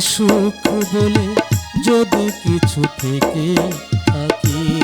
সুখ বলে যদি কিছু থেকে থাকে।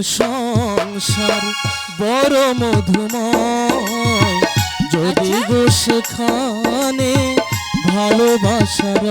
আচ্ছা। সংসার বড় মধুময়। যদি গো সেখানে ভালোবাসার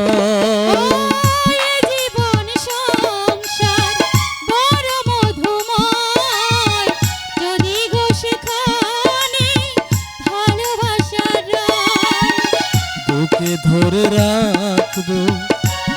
ধরে রাখব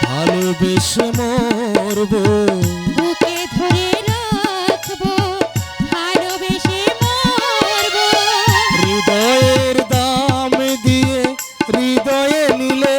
ভালোবেসে মরবো। নিলে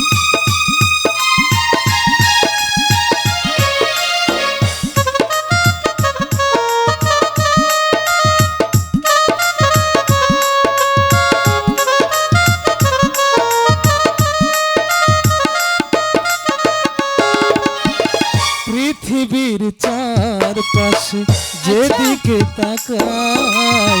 আমার পাশে আচ্ছা। যেদিকে তাকাই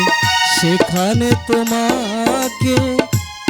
সেখানে তোমাকে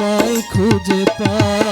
পাই খুঁজে পাই।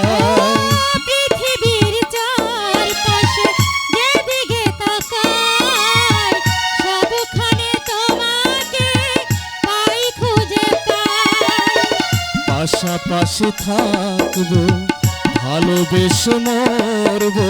পাশাপাশি থাকব ভালোবেসে মরবো।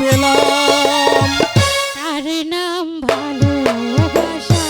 পেলাম। তার নাম ভালোবাসা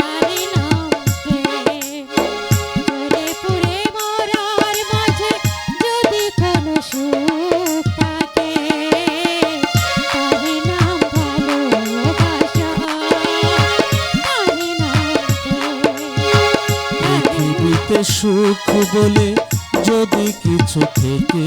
তার নাম প্রেম। জ্বলে পুড়ে মরার মাঝে যদি কোনো সুখ থাকে তার নাম ভালোবাসা তার নাম সুখ বলে যদি কিছু থেকে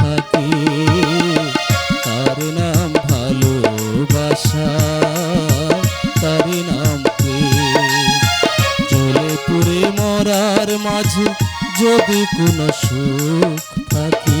থাকে নাম ভালোবাসা তার নাম প্রেম। পুরে মরার মাঝে যদি কোনো সুখ থাকে